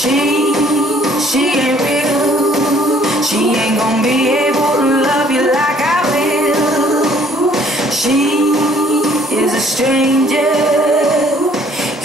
She, she ain't real. She ain't gonna be able to love you like I will. She is a stranger.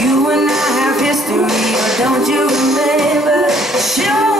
You and I have history, or don't you remember? she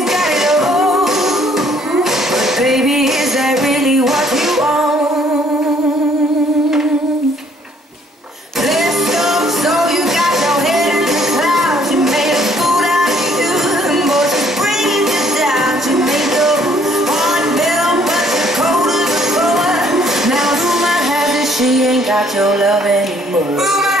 she ain't got your love anymore.